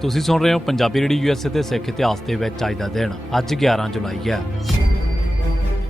ਤੁਸੀਂ ਸੁਣ ਰਹੇ ਹੋ ਪੰਜਾਬੀ ਰੇਡੀਓ ਯੂਐਸਏ ਤੇ ਸਿੱਖ ਇਤਿਹਾਸ ਦੇ ਵਿੱਚ ਅੱਜ ਦਾ ਦਿਨ, ਅੱਜ 11 ਜੁਲਾਈ ਹੈ।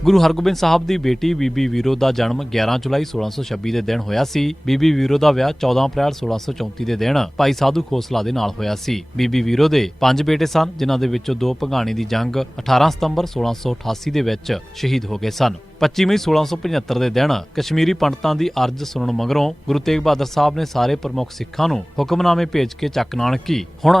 ਗੁਰੂ ਹਰਗੋਬਿੰਦ ਸਾਹਿਬ ਦੀ ਬੇਟੀ ਬੀਬੀ ਵੀਰੋ ਦਾ ਜਨਮ 11 ਜੁਲਾਈ 1626 ਦੇ ਦਿਨ ਹੋਇਆ ਸੀ। ਬੀਬੀ ਵੀਰੋ ਦਾ ਵਿਆਹ 14 ਅਪ੍ਰੈਲ 1634 ਦੇ ਦਿਨ, ਭਾਈ ਸਾਧੂ ਖੋਸਲਾ ਦੇ ਨਾਲ ਹੋਇਆ ਸੀ। ਬੀਬੀ ਵੀਰੋ ਦੇ ਪੰਜ ਬੇਟੇ ਸਨ, ਜਿਨ੍ਹਾਂ ਦੇ ਵਿੱਚੋਂ ਦੋ ਭਗਾਣੀ ਦੀ ਜੰਗ 18 ਸਤੰਬਰ 1688 ਦੇ ਵਿੱਚ ਸ਼ਹੀਦ ਹੋ ਗਏ ਸਨ। 25 ਮਈ 1675 ਦੇ ਦਿਨ ਕਸ਼ਮੀਰੀ ਪੰਡਤਾਂ ਦੀ ਅਰਜ਼ ਸੁਣਨ ਮਗਰੋਂ ਗੁਰੂ ਤੇਗ ਬਹਾਦਰ ਸਾਹਿਬ ਨੇ ਸਾਰੇ ਪ੍ਰਮੁੱਖ ਸਿੱਖਾਂ ਨੂੰ ਹੁਕਮਨਾਮੇ ਭੇਜ ਕੇ ਚੱਕ ਨਾਨਕੀ। ਹੁਣ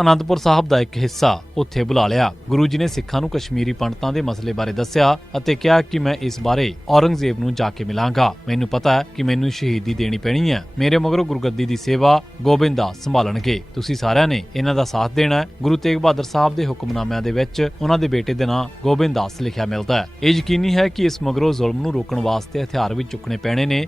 ਅਨੰਦਪੁਰ ਸਾਹਿਬ ਦਾ ਇੱਕ ਹਿੱਸਾ ਉੱਥੇ ਬੁਲਾ ਲਿਆ। ਗੁਰੂ ਜੀ ਨੇ ਸਿੱਖਾਂ ਨੂੰ ਕਸ਼ਮੀਰੀ ਪੰਡਤਾਂ ਦੇ ਮਸਲੇ ਬਾਰੇ ਦੱਸਿਆ ਅਤੇ ਕਿਹਾ ਕਿ ਮੈਂ ਇਸ ਬਾਰੇ ਔਰੰਗਜ਼ੇਬ ਨੂੰ ਜਾ ਕੇ ਮਿਲਾਂਗਾ। ਮੈਨੂੰ ਪਤਾ ਹੈ ਕਿ ਮੈਨੂੰ ਸ਼ਹੀਦੀ ਦੇਣੀ ਪੈਣੀ ਹੈ। ਮੇਰੇ ਮਗਰੋਂ ਗੁਰਗੱਦੀ ਦੀ ਸੇਵਾ ਗੋਬਿੰਦ ਦਾਸ ਸੰਭਾਲਣਗੇ। ਤੁਸੀਂ ਸਾਰਿਆਂ ਨੇ ਇਹਨਾਂ ਦਾ ਸਾਥ ਦੇਣਾ ਹੈ। ਗੁਰੂ ਤੇਗ ਬਹਾਦਰ ਸਾਹਿਬ ਦੇ ਹੁਕਮਨਾਮਿਆਂ ਦੇ ਵਿੱਚ ਉਹਨਾਂ ਦੇ ਬੇਟੇ ਦੇ ਨਾਂ ਗੋਬਿੰਦ ਦਾਸ ਲਿਖਿਆ ਮਿਲਦਾ ਹੈ। ਇਹ ਯਕੀਨੀ ਹੈ ਕਿ ਇਸ ਮਗਰੋਂ ਜ਼ੁਲਮ ਨੂੰ ਰੋਕਣ ਵਾਸਤੇ ਹਥਿਆਰ ਵੀ ਚੁੱਕਣੇ ਪੈਣੇ ਨੇ,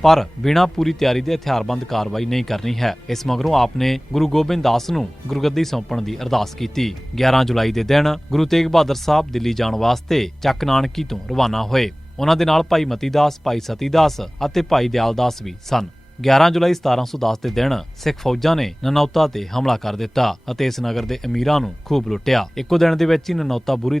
ਪਰ ਬਿਨਾਂ ਪੂਰੀ ਤਿਆਰੀ ਦੇ ਹਥਿਆਰਬੰਦ ਕਾਰਵਾਈ ਨਹੀਂ ਕਰਨੀ ਹੈ। ਇਸ ਮਗਰੋਂ ਆਪਨੇ ਗੁਰੂ ਗੋਬਿੰਦ ਦਾਸ ਨੂੰ ਗੁਰਗੱਦੀ ਸੌਂਪਣ ਦੀ ਅਰਦਾਸ ਕੀਤੀ। 11 ਜੁਲਾਈ ਦੇ ਦਿਨ ਗੁਰੂ ਤੇਗ ਬਹਾਦਰ ਸਾਹਿਬ ਦਿੱਲੀ ਜਾਣ ਵਾਸਤੇ ਚੱਕ ਨਾਨਕੀ ਤੋਂ ਰਵਾਨਾ ਹੋਏ। ਉਹਨਾਂ ਦੇ ਨਾਲ ਭਾਈ ਮਤੀ ਦਾਸ ਭਾਈ ਸਤੀ ਦਾਸ ਅਤੇ ਭਾਈ ਦਿਆਲ ਦਾਸ ਵੀ ਸਨ। 11 ਜੁਲਾਈ 1710 ਦੇ ਦਿਨ ਸਿੱਖ ਫੌਜਾਂ ਨੇ ਨਨੌਤਾ ਤੇ ਹਮਲਾ ਕਰ ਦਿੱਤਾ ਅਤੇ ਇਸ ਨਗਰ ਦੇ ਅਮੀਰਾਂ ਨੂੰ ਖੂਬ ਲੁੱਟਿਆ। ਇੱਕੋ ਦਿਨ ਦੇ ਵਿੱਚ ਹੀ ਨਨੌਤਾ ਬੁਰੀ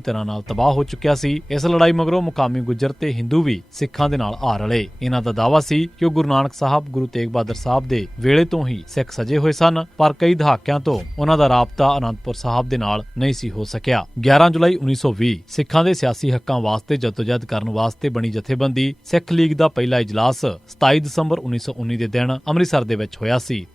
ਤਰ੍ਹਾਂ ਨਾਲ ਤਬਾਹ ਹੋ ਚੁੱਕਿਆ ਸੀ। ਇਸ ਲੜਾਈ ਮਗਰੋਂ ਮੁਕਾਮੀ ਗੁੱਜਰ ਤੇ ਹਿੰਦੂ ਵੀ ਸਿੱਖਾਂ ਦੇ ਨਾਲ ਆ ਰਲੇ। ਇਹਨਾਂ ਦਾ ਦਾਅਵਾ ਸੀ ਕਿ ਉਹ ਗੁਰੂ ਨਾਨਕ ਸਾਹਿਬ, ਗੁਰੂ ਤੇਗ ਬਹਾਦਰ ਸਾਹਿਬ ਦੇ ਵੇਲੇ ਤੋਂ ਹੀ ਸਿੱਖ ਸਜੇ ਹੋਏ ਸਨ, ਪਰ ਕਈ ਦਹਾਕਿਆਂ ਤੋਂ ਉਹਨਾਂ ਦਾ ਰਾਬਤਾ ਅਨੰਦਪੁਰ ਸਾਹਿਬ ਦੇ ਨਾਲ ਨਹੀਂ ਸੀ ਹੋ ਸਕਿਆ। 11 ਜੁਲਾਈ 1920 ਸਿੱਖਾਂ ਦੇ ਸਿਆਸੀ ਹੱਕਾਂ ਵਾਸਤੇ ਜਦੋਜਹਿਦ ਕਰਨ ਵਾਸਤੇ ਬਣੀ ਜਥੇਬੰਦੀ ਸਿੱਖ ਲੀਗ ਦਾ ਪਹਿਲਾ ਇਜਲਾਸ 27 ਦਸੰਬਰ 1919 ਦੇ ਦਿਨ ਅੰਮ੍ਰਿਤਸਰ ਦੇ ਵਿੱਚ ਹੋਇਆ ਸੀ।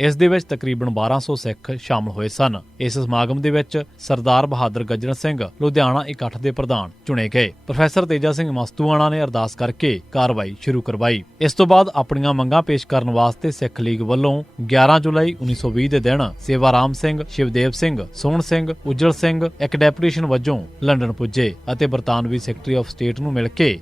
ਇਸ ਦੇ ਵਿੱਚ ਤਕਰੀਬਨ 1200 ਸਿੱਖ ਸ਼ਾਮਲ ਹੋਏ ਸਨ। ਇਸ ਸਮਾਗਮ ਦੇ ਵਿੱਚ ਸਰਦਾਰ ਬਹਾਦਰ ਗੱਜਣ ਸਿੰਘ ਲੁਧਿਆਣਾ ਇਕੱਠ ਦੇ ਪ੍ਰਧਾਨ ਚੁਣੇ ਗਏ। ਪ੍ਰੋਫੈਸਰ ਤੇਜਾ ਸਿੰਘ ਮਸਤੂਆਣਾ ਨੇ ਅਰਦਾਸ ਕਰਕੇ ਕਾਰਵਾਈ ਸ਼ੁਰੂ ਕਰਵਾਈ। ਇਸ ਤੋਂ ਬਾਅਦ ਆਪਣੀਆਂ ਮੰਗਾਂ ਪੇਸ਼ ਕਰਨ ਵਾਸਤੇ ਸਿੱਖ ਲੀਗ ਵੱਲੋਂ 11 ਜੁਲਾਈ 1920 ਦੇ ਦਿਨ ਸੇਵਾ ਰਾਮ ਸਿੰਘ, ਸ਼ਿਵਦੇਵ ਸਿੰਘ, ਸੋਹਣ ਸਿੰਘ, ਉਜਲ ਸਿੰਘ ਇੱਕ ਡੈਪੂਟੇਸ਼ਨ ਵਜੋਂ ਲੰਡਨ ਪੁੱਜੇ ਅਤੇ ਬਰਤਾਨਵੀ ਸੈਕਟਰੀ ਆਫ ਸਟੇਟ ਨੂੰ ਮਿਲ ਕੇ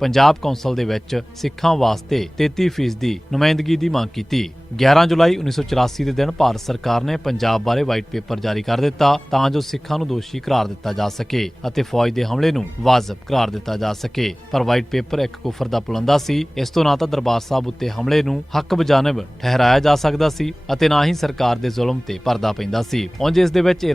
ਪੰਜਾਬ ਕੌਂਸਲ ਦੇ ਵਿੱਚ ਸਿੱਖਾਂ ਵਾਸਤੇ 33% ਦੀ ਨੁਮਾਇੰਦਗੀ ਦੀ ਮੰਗ ਕੀਤੀ। 11 ਜੁਲਾਈ 1984 ਦੇ ਦਿਨ ਭਾਰਤ ਸਰਕਾਰ ਨੇ ਪੰਜਾਬ ਬਾਰੇ ਵਾਈਟ ਪੇਪਰ ਜਾਰੀ ਕਰ ਦਿੱਤਾ ਤਾਂ ਜੋ ਸਿੱਖਾਂ ਨੂੰ ਦੋਸ਼ੀ ਕਰਾਰ ਦਿੱਤਾ ਜਾ ਸਕੇ ਅਤੇ ਫੌਜ ਦੇ ਹਮਲੇ ਨੂੰ ਵਾਜਬ ਕਰਾਰ ਦਿੱਤਾ ਜਾ ਸਕੇ। ਪਰ ਵਾਈਟ ਪੇਪਰ ਇੱਕ ਕੁਫਰ ਦਾ ਪੁਲੰਦਾ ਸੀ। ਇਸ ਤੋਂ ਨਾ ਤਾਂ ਦਰਬਾਰ ਸਾਹਿਬ ਉੱਤੇ ਹਮਲੇ ਨੂੰ ਹੱਕ ਬਜਾਨਬ ਠਹਿਰਾਇਆ ਜਾ ਸਕਦਾ ਸੀ ਅਤੇ ਨਾ ਹੀ ਸਰਕਾਰ ਦੇ ਜ਼ੁਲਮ ਤੇ ਪਰਦਾ ਪੈਂਦਾ ਸੀ। ਉਂਝ ਇਸ ਦੇ ਵਿੱਚ ਇਹ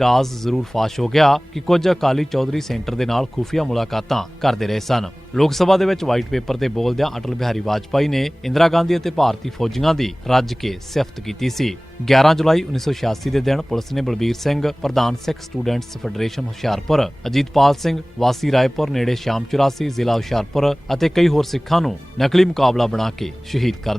ਰਾਜ਼ ਜ਼ਰੂਰ ਫਾਸ਼ ਹੋ ਗਿਆ ਕਿ ਕੁਝ ਅਕਾਲੀ ਚੌਧਰੀ ਸੈਂਟਰ ਦੇ ਨਾਲ ਖੁਫੀਆ ਮੁਲਾਕਾਤਾਂ ਕਰਦੇ ਰਹੇ ਸਨ। ਲੋਕ ਸਭਾ ਦੇ ਵਿੱਚ ਵਾਈਟ ਪੇਪਰ ਤੇ ਬੋਲਦਿਆਂ ਅਟਲ ਬਿਹਾਰੀ ਵਾਜਪਾਈ ਨੇ ਇੰਦਰਾ ਗਾਂਧੀ ਅਤੇ ਭਾਰਤੀ ਫੌਜੀਆਂ ਦੀ ਰੱਜ ਕੇ ਸਿਫਤ ਕੀਤੀ ਸੀ। 11 ਜੁਲਾਈ 1986 ਦੇ ਦਿਨ ਪੁਲਿਸ ਨੇ ਬਲਬੀਰ ਸਿੰਘ, ਪ੍ਰਧਾਨ ਸਿੱਖ ਸਟੂਡੈਂਟਸ ਫੈਡਰੇਸ਼ਨ ਹੁਸ਼ਿਆਰਪੁਰ, ਅਜੀਤਪਾਲ ਸਿੰਘ, ਵਾਸੀ ਰਾਏਪੁਰ, ਨੇੜੇ ਸ਼ਾਮ 84 ਜ਼ਿਲ੍ਹਾ ਹੁਸ਼ਿਆਰਪੁਰ ਅਤੇ ਕਈ ਹੋਰ ਸਿੱਖਾਂ ਨੂੰ ਨਕਲੀ ਮੁਕਾਬਲਾ ਬਣਾ ਕੇ ਸ਼ਹੀਦ ਕਰ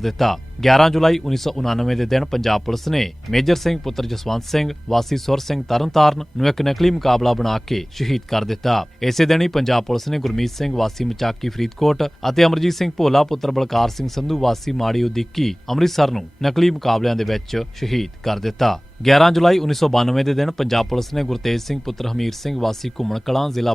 ਦਿੱਤਾ। 11 ਜੁਲਾਈ 1999 ਦੇ ਦਿਨ ਪੰਜਾਬ ਪੁਲਿਸ ਨੇ ਮੇਜਰ ਸਿੰਘ ਪੁੱਤਰ ਜਸਵੰਤ ਸਿੰਘ, ਵਾਸੀ ਸੁਰ ਸਿੰਘ ਤਰਨਤਾਰਨ ਨੂੰ ਇੱਕ ਨਕਲੀ ਮੁਕਾਬਲਾ ਬਣਾ ਕੇ ਸ਼ਹੀਦ ਕਰ ਦਿੱਤਾ। ਇਸੇ ਦਿਨ ਹੀ ਪੰਜਾਬ ਪੁਲਿਸ ਨੇ ਗੁਰਮੀਤ ਸਿੰਘ, ਵਾਸੀ ਮਚਾਕੀ ਫਰੀਦਕੋਟ ਅਤੇ ਅਮਰਜੀਤ ਸਿੰਘ ਭੋਲਾ, ਪੁੱਤਰ ਬਲਕਾਰ ਸਿੰਘ ਸੰਧੂ, ਵਾਸੀ ਮਾੜੀ ਉਦੀਕੀ ਅੰਮ੍ਰਿਤਸਰ ਨੂੰ ਨਕਲੀ ਮੁਕਾਬਲਿਆਂ ਦੇ ਵਿੱਚ ਸ਼ਹੀਦ ਕਰ ਦਿੱਤਾ। 11 ਜੁਲਾਈ 1992 ਦੇ ਦਿਨ ਪੰਜਾਬ ਪੁਲਿਸ ਨੇ ਗੁਰਤੇਜ ਸਿੰਘ ਪੁੱਤਰ ਹਮੀਰ ਸਿੰਘ ਵਾਸੀ ਘੁੰਮਣ ਕਲਾਂ ਜ਼ਿਲ੍ਹਾ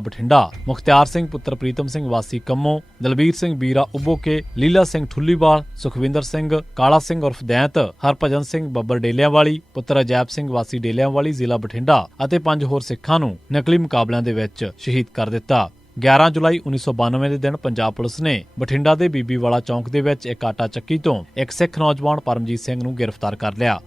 ਬਠਿੰਡਾ, ਮੁਖਤਿਆਰ ਸਿੰਘ ਪੁੱਤਰ ਪ੍ਰੀਤਮ ਸਿੰਘ ਵਾਸੀ ਕੰਮੋ, ਦਲਬੀਰ ਸਿੰਘ ਬੀਰਾ ਉਬੋਕੇ, ਲੀਲਾ ਸਿੰਘ ਠੁੱਲੀਵਾਲ, ਸੁਖਵਿੰਦਰ ਸਿੰਘ, ਕਾਲਾ ਸਿੰਘ ਉਰਫ ਦੈਂਤ, ਹਰਭਜਨ ਸਿੰਘ ਬੱਬਰ ਡੇਲਿਆਂਵਾਲੀ, ਪੁੱਤਰ ਅਜੈਬ ਸਿੰਘ ਵਾਸੀ ਡੇਲਿਆਂਵਾਲੀ ਜ਼ਿਲ੍ਹਾ ਬਠਿੰਡਾ ਅਤੇ ਪੰਜ ਹੋਰ ਸਿੱਖਾਂ ਨੂੰ ਨਕਲੀ ਮੁਕਾਬਲਿਆਂ ਦੇ ਵਿੱਚ ਸ਼ਹੀਦ ਕਰ ਦਿੱਤਾ। 11 ਜੁਲਾਈ 1992 ਦੇ ਦਿਨ ਪੰਜਾਬ ਪੁਲਿਸ ਨੇ ਬਠਿੰਡਾ ਦੇ ਬੀਬੀਵਾਲਾ ਚੌਂਕ ਦੇ ਵਿੱਚ ਇੱਕ ਆਟਾ ਚੱਕੀ ਤੋਂ ਇੱਕ ਸਿੱਖ ਨੌਜਵਾਨ ਪਰਮਜੀਤ ਸਿੰਘ ਨੂੰ ਗ੍ਰਿਫਤਾਰ ਕਰ ਲਿਆ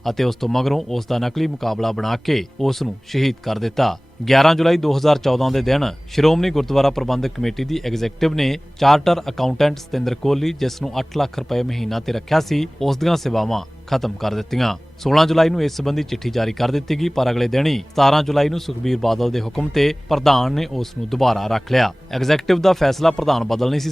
ਅਤੇ ਉਸ ਤੋਂ ਮਗਰੋਂ ਉਸ ਦਾ ਨਕਲੀ ਮੁਕਾਬਲਾ ਬਣਾ ਕੇ ਉਸ ਨੂੰ ਸ਼ਹੀਦ ਕਰ ਦਿੱਤਾ। 11 ਜੁਲਾਈ 2014 ਦੇ ਦਿਨ ਸ਼੍ਰੋਮਣੀ ਗੁਰਦੁਆਰਾ ਪ੍ਰਬੰਧਕ ਕਮੇਟੀ ਦੀ ਐਗਜੀਕਟਿਵ ਨੇ ਚਾਰਟਰ ਅਕਾਊਂਟੈਂਟ ਸਤਿੰਦਰ ਕੋਹਲੀ, ਜਿਸ ਨੂੰ 8 ਲੱਖ ਰੁਪਏ ਮਹੀਨਾ ਤੇ ਰੱਖਿਆ ਸੀ, ਉਸ ਦੀਆਂ ਸੇਵਾਵਾਂ ਖਤਮ ਕਰ ਦਿੱਤੀਆਂ। 16 ਜੁਲਾਈ ਨੂੰ ਇਸ ਸੰਬੰਧੀ ਚਿੱਠੀ ਜਾਰੀ ਕਰ ਦਿੱਤੀ ਗਈ, ਪਰ ਅਗਲੇ ਦਿਨ ਹੀ 17 ਜੁਲਾਈ ਨੂੰ ਸੁਖਬੀਰ ਬਾਦਲ ਦੇ ਹੁਕਮ ਤੇ ਪ੍ਰਧਾਨ ਨੇ ਉਸ ਨੂੰ ਦੁਬਾਰਾ ਰੱਖ ਲਿਆ। ਐਗਜ਼ੈਕਟਿਵ ਦਾ ਫੈਸਲਾ ਪ੍ਰਧਾਨ ਬਦਲ ਨਹੀਂ ਸੀ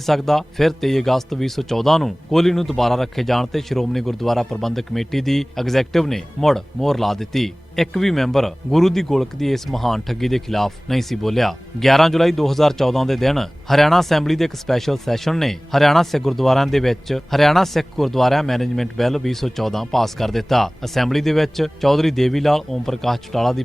ਸਕਦਾ। ਫਿਰ 23 ਅਗਸਤ 2014 ਨੂੰ ਕੋਹਲੀ ਨੂੰ ਦੁਬਾਰਾ ਰੱਖੇ ਜਾਣ ਤੇ ਸ਼੍ਰੋਮਣੀ ਗੁਰਦੁਆਰਾ ਪ੍ਰਬੰਧਕ ਕਮੇਟੀ ਦੀ ਐਗਜ਼ੈਕਟਿਵ ਨੇ ਮੁੜ ਮੋਹਰ ਲਾ ਦਿੱਤੀ। ਇੱਕ ਵੀ ਮੈਂਬਰ ਗੁਰੂ ਦੀ ਗੋਲਕ ਦੀ ਇਸ ਮਹਾਨ ਠੱਗੀ ਦੇ ਖਿਲਾਫ ਨਹੀਂ ਸੀ ਬੋਲਿਆ। 11 ਜੁਲਾਈ 2014 ਦੇ ਦਿਨ ਹਰਿਆਣਾ ਅਸੈਂਬਲੀ ਦੇ ਇੱਕ ਸਪੈਸ਼ਲ ਸੈਸ਼ਨ ਨੇ ਹਰਿਆਣਾ ਸਿੱਖ ਗੁਰਦੁਆਰਿਆਂ ਦੇ ਵਿੱਚ ਹਰਿਆਣਾ ਸਿੱਖ ਗੁਰਦੁਆਰਿਆਂ ਮੈਨੇਜਮੈਂਟ ਬਿੱਲ 2014 ਪਾਸ ਕਰ ਦਿੱਤਾ। ਅਸੈਂਬਲੀ ਦੇ ਵਿੱਚ ਚੌਧਰੀ ਦੇਵੀ ਲਾਲ ਓਮ ਪ੍ਰਕਾਸ਼ ਚਟਾਲਾ ਦੀ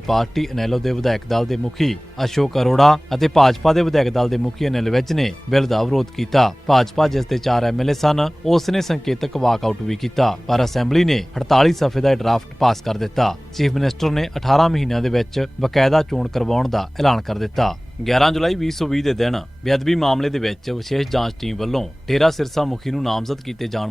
ਪਾਰਟੀ ਅਨੈਲੋ ਦੇ ਵਿਧਾਇਕ ਦਲ ਦੇ ਮੁਖੀ ਅਸ਼ੋਕ ਅਰੋੜਾ ਅਤੇ ਭਾਜਪਾ ਦੇ ਵਿਧਾਇਕ ਦਲ ਦੇ ਮੁਖੀ ਅਨਿਲ ਵਿਜ ਨੇ ਬਿੱਲ ਦਾ ਵਿਰੋਧ ਕੀਤਾ। ਭਾਜਪਾ ਜਿਸ ਦੇ 4 ਐਮਐਲਏ ਸਨ, ਉਸ ਨੇ ਸੰਕੇਤਕ ਵਾਕਆਊਟ ਵੀ ਕੀਤਾ, ਪਰ ਅਸੈਂਬਲੀ ਨੇ 48 ਸਫ਼ੇ ਦਾ ਡਰਾਫਟ ਪਾਸ ਕਰ ਦਿੱਤਾ। ਚੀਫ ਮਿਨਿਸਟਰ ਨੇ 18 ਮਹੀਨਿਆਂ ਦੇ ਵਿੱਚ ਬਕਾਇਦਾ ਚੋਣ ਕਰਵਾਉਣ ਦਾ ਐਲਾਨ ਕਰ ਦਿੱਤਾ। 11 ਜੁਲਾਈ 2020 ਦੇ ਦਿਨ ਬੇਅਦਬੀ ਮਾਮਲੇ ਦੇ ਵਿੱਚ ਵਿਸ਼ੇਸ਼ ਜਾਂਚ ਟੀਮ ਵੱਲੋਂ ਡੇਰਾ ਸਿਰਸਾ ਮੁਖੀ ਨੂੰ ਨਾਮਜ਼ਦ ਕੀਤੇ ਜਾਣ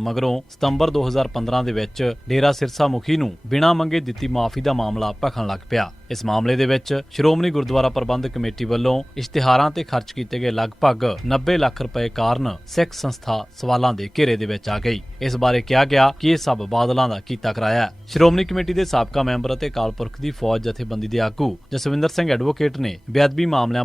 ਮਗਰੋਂ ਸਤੰਬਰ 2015 ਦੇ ਵਿੱਚ ਡੇਰਾ ਸਿਰਸਾ ਮੁਖੀ ਨੂੰ ਬਿਨਾਂ ਮੰਗੇ ਦਿੱਤੀ ਮਾਫੀ ਦਾ ਮਾਮਲਾ ਭਖਣ ਲੱਗ ਪਿਆ। ਇਸ ਮਾਮਲੇ ਦੇ ਵਿੱਚ ਸ਼੍ਰੋਮਣੀ ਗੁਰਦੁਆਰਾ ਪ੍ਰਬੰਧਕ ਕਮੇਟੀ ਵੱਲੋਂ ਇਸ਼ਤਿਹਾਰਾਂ ਤੇ ਖਰਚ ਕੀਤੇ ਗਏ ਲਗਭਗ 90 ਲੱਖ ਰੁਪਏ ਕਾਰਨ ਸਿੱਖ ਸੰਸਥਾ ਸਵਾਲਾਂ ਦੇ ਘੇਰੇ ਦੇ ਵਿੱਚ ਆ ਗਈ। ਇਸ ਬਾਰੇ ਕਿਹਾ ਗਿਆ ਕਿ ਇਹ ਸਭ ਬਾਦਲਾਂ ਦਾ ਕੀਤਾ ਕਰਾਇਆ ਸ਼੍ਰੋਮਣੀ ਕਮੇਟੀ ਦੇ ਸਾਬਕਾ ਮੈਂਬਰ ਅਤੇ ਅਕਾਲ ਪੁਰਖ ਦੀ ਫੌਜ ਜਥੇਬੰਦੀ ਦੇ ਆਗੂ ਜਸਵਿੰਦਰ ਸਿੰਘ ਐਡਵੋਕੇਟ ਨੇ ਬੇਅਦਬੀ ਮਾਮਲਿਆਂ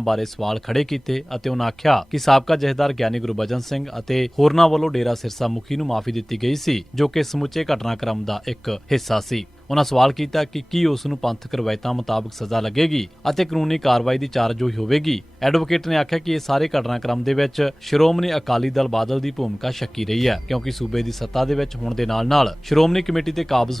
ਬਾਰੇ ਸਵਾਲ ਖੜੇ ਕੀਤੇ ਅਤੇ ਉਹਨਾਂ ਆਖਿਆ ਕਿ ਸਾਬਕਾ ਜਥੇਦਾਰ ਗਿਆਨੀ ਗੁਰਬਚਨ ਸਿੰਘ ਅਤੇ ਹੋਰਨਾਂ ਵੱਲੋਂ ਡੇਰਾ ਸਿਰਸਾ ਮੁਖੀ ਨੂੰ ਮਾਫੀ ਦਿੱਤੀ ਗਈ ਸੀ, ਜੋ ਕਿ ਸਮੁੱਚੇ ਘਟਨਾਕ੍ਰਮ ਦਾ ਇੱਕ ਹਿੱਸਾ ਸੀ। ਉਹਨਾਂ ਸਵਾਲ ਕੀਤਾ ਕਿ ਕੀ ਉਸ ਨੂੰ ਪੰਥਕ ਰਵਾਇਤਾਂ ਮੁਤਾਬਕ ਸਜ਼ਾ ਲੱਗੇਗੀ ਅਤੇ ਕਾਨੂੰਨੀ ਕਾਰਵਾਈ ਦੀ ਚਾਰਜੋਈ ਹੋਵੇਗੀ। ਐਡਵੋਕੇਟ ਨੇ ਆਖਿਆ ਕਿ ਇਹ ਸਾਰੇ ਘਟਨਾਕ੍ਰਮ ਦੇ ਵਿੱਚ ਸ਼੍ਰੋਮਣੀ ਅਕਾਲੀ ਦਲ ਬਾਦਲ ਦੀ ਭੂਮਿਕਾ ਸ਼ੱਕੀ ਰਹੀ ਹੈ, ਕਿਉਂਕਿ ਸੂਬੇ ਦੀ ਸੱਤਾ ਦੇ ਵਿੱਚ ਹੋਣ ਦੇ ਨਾਲ-ਨਾਲ ਸ਼੍ਰੋਮਣੀ ਕਮੇਟੀ ਤੇ ਕਾਬਜ਼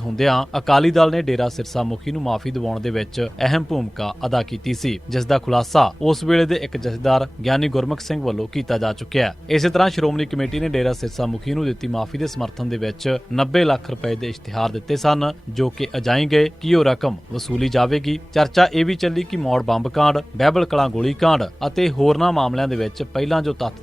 ਹੁੰਦਿਆਂ ਅਕਾਲੀ ਦਲ ਨੇ ਡੇਰਾ ਸਿਰਸਾ ਮੁਖੀ ਨੂੰ ਮਾਫੀ ਦਿਵਾਉਣ ਦੇ ਵਿੱਚ ਅਹਿਮ ਭੂਮਿਕਾ ਅਦਾ ਕੀਤੀ ਸੀ, ਜਿਸ ਦਾ ਖੁਲਾਸਾ ਉਸ ਵੇਲੇ ਦੇ ਇੱਕ ਜਥੇਦਾਰ ਗਿਆਨੀ ਗੁਰਮੁਖ ਸਿੰਘ ਵੱਲੋਂ ਕੀਤਾ ਜਾ ਚੁੱਕਿਆ ਹੈ। ਇਸੇ ਤਰ੍ਹਾਂ ਸ਼੍ਰੋਮਣੀ ਕਮੇਟੀ ਨੇ ਡੇਰਾ ਸਿਰਸਾ ਮੁਖੀ ਨੂੰ ਦਿੱਤੀ ਮਾਫੀ ਦੇ ਸਮਰਥਨ ਦੇ ਵਿੱਚ 90 ਲੱਖ ਰੁਪਏ ਦੇ ਇਸ਼ਤਿਹਾਰ ਦਿੱਤੇ ਸਨ, ਜੋ ਕਿ ਅਜਾਈ ਗਏ ਕਿ ਉਹ ਰਕਮ ਵਸੂਲੀ ਜਾਵੇਗੀ? ਚਰਚਾ ਇਹ ਵੀ ਚੱਲੀ ਕਿ ਮੌੜ ਬੰਬ ਕਾਂਡ, ਬਹਿਬਲ ਕਲਾਂ ਗੋਲੀ ਕਾਂਡ ਅਤੇ ਹੋਰਨਾਂ ਮਾਮਲਿਆਂ ਦੇ ਵਿੱਚ ਪਹਿਲਾਂ ਜੋ ਤੱਥ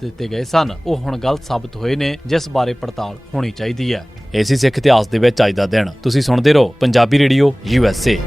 ਦਿੱਤੇ ਗਏ ਸਨ, ਉਹ ਹੁਣ ਗਲਤ ਸਾਬਤ ਹੋਏ ਨੇ, ਜਿਸ ਬਾਰੇ ਪੜਤਾਲ ਹੋਣੀ ਚਾਹੀਦੀ ਹੈ। ਏਸੀ ਸਿੱਖ ਇਤਿਹਾਸ ਦੇ ਵਿੱਚ ਅੱਜ ਦਾ ਦਿਨ। ਤੁਸੀਂ ਸੁਣਦੇ ਰਹੋ Punjabi radio, U S A.